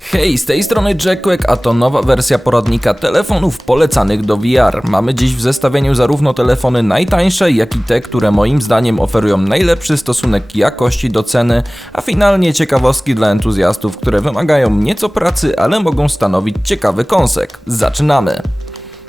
Hej, z tej strony Jackquack, a to nowa wersja poradnika telefonów polecanych do VR. Mamy dziś w zestawieniu zarówno telefony najtańsze, jak i te, które moim zdaniem oferują najlepszy stosunek jakości do ceny, a finalnie ciekawostki dla entuzjastów, które wymagają nieco pracy, ale mogą stanowić ciekawy kąsek. Zaczynamy!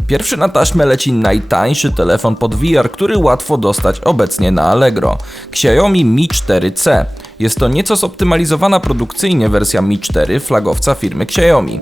Pierwszy na taśmę leci najtańszy telefon pod VR, który łatwo dostać obecnie na Allegro. Xiaomi Mi 4C. Jest to nieco zoptymalizowana produkcyjnie wersja Mi 4 flagowca firmy Xiaomi.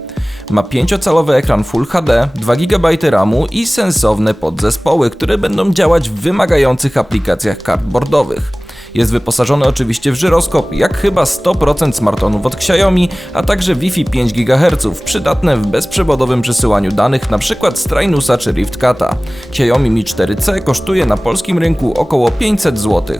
Ma 5-calowy ekran Full HD, 2 GB RAMu i sensowne podzespoły, które będą działać w wymagających aplikacjach cardboardowych. Jest wyposażony oczywiście w żyroskop, jak chyba 100% smartfonów od Xiaomi, a także Wi-Fi 5 GHz, przydatne w bezprzewodowym przesyłaniu danych np. z Trainusa czy RiftCata. Xiaomi Mi 4C kosztuje na polskim rynku około 500 zł.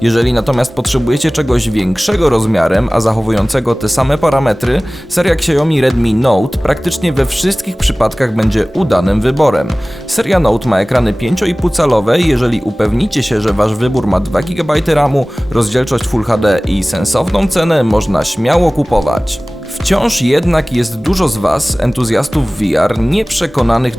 Jeżeli natomiast potrzebujecie czegoś większego rozmiarem, a zachowującego te same parametry, seria Xiaomi Redmi Note praktycznie we wszystkich przypadkach będzie udanym wyborem. Seria Note ma ekrany 5,5 calowe jeżeli upewnicie się, że wasz wybór ma 2 GB RAMu, rozdzielczość Full HD i sensowną cenę, można śmiało kupować. Wciąż jednak jest dużo z Was, entuzjastów VR, nieprzekonanych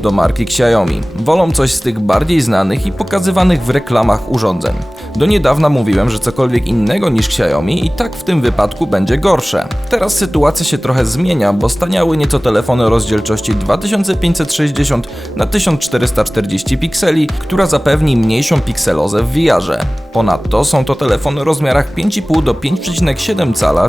do marki Xiaomi. Wolą coś z tych bardziej znanych i pokazywanych w reklamach urządzeń. Do niedawna mówiłem, że cokolwiek innego niż Xiaomi i tak w tym wypadku będzie gorsze. Teraz sytuacja się trochę zmienia, bo staniały nieco telefony rozdzielczości 2560 na 1440 pikseli, która zapewni mniejszą pikselozę w VR-ze. Ponadto są to telefony o rozmiarach 5,5 do 5,7 cala,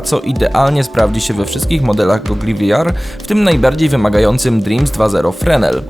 co idealnie sprawdzi się we wszystkich modelach Google VR, w tym najbardziej wymagającym Dreams 2.0 Fresnel.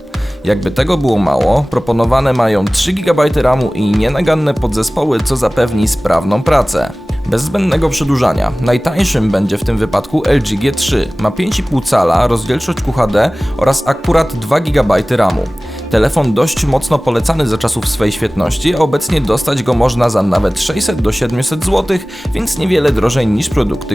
Jakby tego było mało, proponowane mają 3 GB RAMu i nienaganne podzespoły, co zapewni sprawną pracę. Bez zbędnego przedłużania. Najtańszym będzie w tym wypadku LG G3. Ma 5,5 cala, rozdzielczość QHD oraz akurat 2 GB RAMu. Telefon dość mocno polecany za czasów swej świetności, a obecnie dostać go można za nawet 600 do 700 zł, więc niewiele drożej niż produkty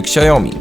Xiaomi.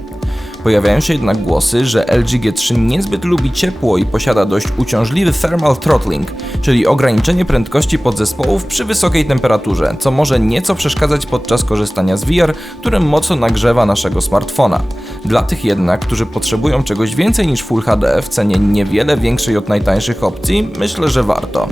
Pojawiają się jednak głosy, że LG G3 niezbyt lubi ciepło i posiada dość uciążliwy thermal throttling, czyli ograniczenie prędkości podzespołów przy wysokiej temperaturze, co może nieco przeszkadzać podczas korzystania z VR, które mocno nagrzewa naszego smartfona. Dla tych jednak, którzy potrzebują czegoś więcej niż Full HD w cenie niewiele większej od najtańszych opcji, myślę, że warto.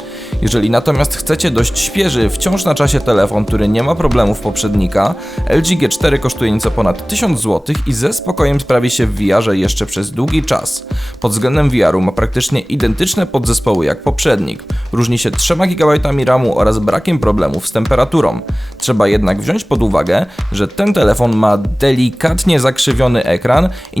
Jeżeli natomiast chcecie dość świeży, wciąż na czasie telefon, który nie ma problemów poprzednika, LG G4 kosztuje nieco ponad 1000 zł i ze spokojem sprawi się w VR jeszcze przez długi czas. Pod względem VR-u ma praktycznie identyczne podzespoły jak poprzednik. Różni się 3 GB RAMu oraz brakiem problemów z temperaturą. Trzeba jednak wziąć pod uwagę, że ten telefon ma delikatnie zakrzywiony ekran i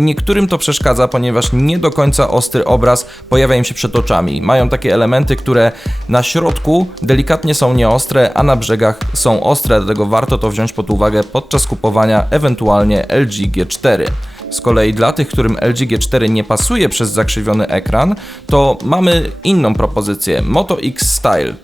niektórym to przeszkadza, ponieważ nie do końca ostry obraz pojawia im się przed oczami. Mają takie elementy, które na środku delikatnie są nieostre, a na brzegach są ostre, dlatego warto to wziąć pod uwagę podczas kupowania ewentualnie LG G4. Z kolei dla tych, którym LG G4 nie pasuje przez zakrzywiony ekran, to mamy inną propozycję Moto X Style.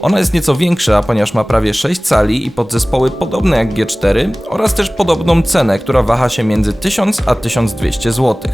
Ona jest nieco większa, ponieważ ma prawie 6 cali i podzespoły podobne jak G4 oraz też podobną cenę, która waha się między 1000 a 1200 zł.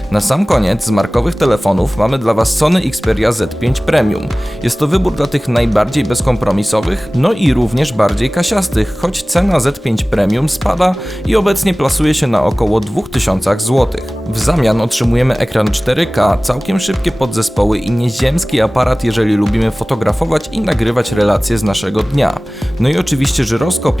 Na sam koniec z markowych telefonów mamy dla Was Sony Xperia Z5 Premium. Jest to wybór dla tych najbardziej bezkompromisowych, no i również bardziej kasiastych, choć cena Z5 Premium spada i obecnie plasuje się na około 2000 zł. W zamian otrzymujemy ekran 4K, całkiem szybkie podzespoły i nieziemski aparat, jeżeli lubimy fotografować i nagrywać relacje z naszego dnia. No i oczywiście żyroskop,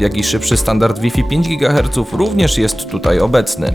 jak i szybszy standard Wi-Fi 5 GHz również jest tutaj obecny.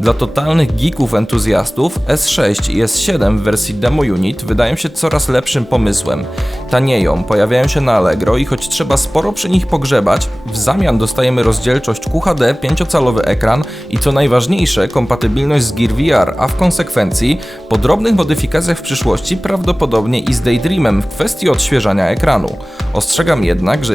Dla totalnych geeków entuzjastów S6 i S7 w wersji Demo Unit wydają się coraz lepszym pomysłem. Tanieją, pojawiają się na Allegro i choć trzeba sporo przy nich pogrzebać, w zamian dostajemy rozdzielczość QHD, 5-calowy ekran i co najważniejsze, kompatybilność z Gear VR, a w konsekwencji po drobnych modyfikacjach w przyszłości prawdopodobnie i z Daydreamem w kwestii odświeżania ekranu. Ostrzegam jednak, że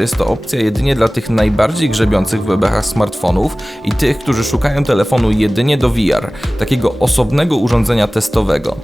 jest to opcja jedynie dla tych najbardziej grzebiących w bebechach smartfonów i tych, którzy szukają telefonu jedynie do VR, takiego osobnego urządzenia testowego.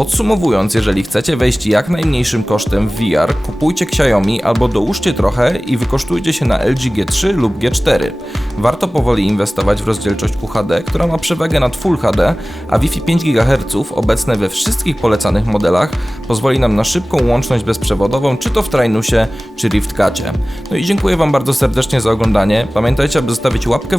Podsumowując, jeżeli chcecie wejść jak najmniejszym kosztem w VR, kupujcie Xiaomi albo dołóżcie trochę i wykosztujcie się na LG G3 lub G4. Warto powoli inwestować w rozdzielczość QHD, która ma przewagę nad Full HD, a Wi-Fi 5 GHz obecne we wszystkich polecanych modelach pozwoli nam na szybką łączność bezprzewodową, czy to w Trainusie, czy RiftCacie. No i dziękuję Wam bardzo serdecznie za oglądanie. Pamiętajcie, aby zostawić łapkę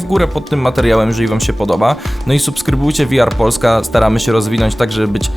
w górę pod tym materiałem, jeżeli Wam się podoba. No i subskrybujcie VR Polska, staramy się rozwinąć tak, żeby być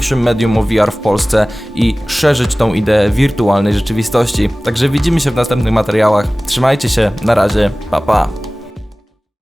największym medium o VR w Polsce i szerzyć tą ideę wirtualnej rzeczywistości. Także widzimy się w następnych materiałach. Trzymajcie się, na razie, pa pa.